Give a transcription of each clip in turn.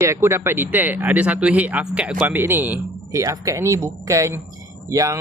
Aku dapat detect ada satu head afkat aku ambil ni. Head afkat ni bukan yang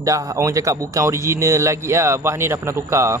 dah orang cakap bukan original lagi lah. Bah ni dah pernah tukar.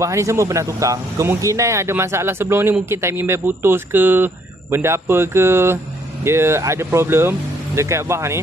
Bah ni semua pernah tukar. Kemungkinan ada masalah sebelum ni mungkin timing bell putus ke, benda apa ke, dia ada problem dekat bah ni.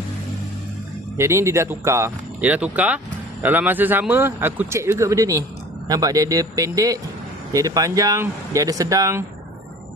Jadi dia dah tukar. Dia dah tukar. Dalam masa sama aku check juga benda ni. Nampak dia ada pendek, dia ada panjang, dia ada sedang,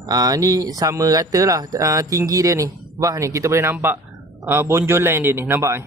Ah ni sama rata lah uh, tinggi dia ni. Bah ni kita boleh nampak uh, bonjolan dia ni nampak ni.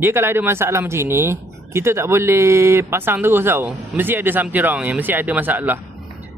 Dia kalau ada masalah macam ni, kita tak boleh pasang terus tau. Mesti ada something wrong ni, mesti ada masalah.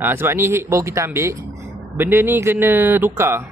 Uh, sebab ni head baru kita ambil. Benda ni kena tukar.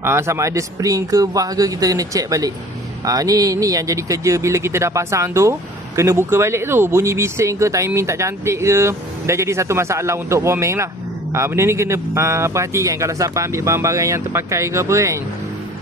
Uh, sama ada spring ke bah ke kita kena check balik. Uh, ni ni yang jadi kerja bila kita dah pasang tu, kena buka balik tu. Bunyi bising ke, timing tak cantik ke, dah jadi satu masalah untuk pomeng lah. Ha, benda ni kena uh, perhatikan kalau siapa ambil barang-barang yang terpakai ke apa kan.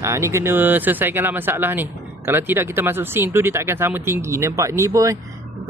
Ha, ni kena selesaikanlah masalah ni. Kalau tidak kita masuk scene tu dia tak akan sama tinggi. Nampak ni pun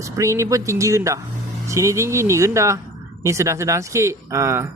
spring ni pun tinggi rendah. Sini tinggi ni rendah. Ni sedang-sedang sikit. Ha.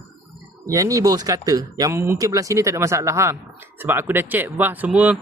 Yang ni baru sekata. Yang mungkin belah sini tak ada masalah ha. Sebab aku dah check bah semua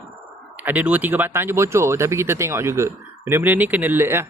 ada 2 3 batang je bocor tapi kita tengok juga. Benda-benda ni kena alert lah.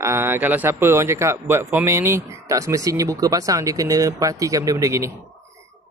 Uh, kalau siapa orang cakap buat format ni tak semestinya buka pasang dia kena perhatikan benda-benda gini.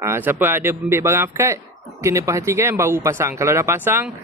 Uh, siapa ada ambil barang afkat kena perhatikan baru pasang. Kalau dah pasang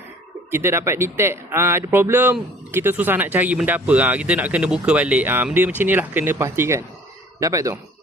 kita dapat detect uh, ada problem kita susah nak cari benda apa. Uh, kita nak kena buka balik. Uh, benda macam ni lah kena perhatikan. Dapat tu.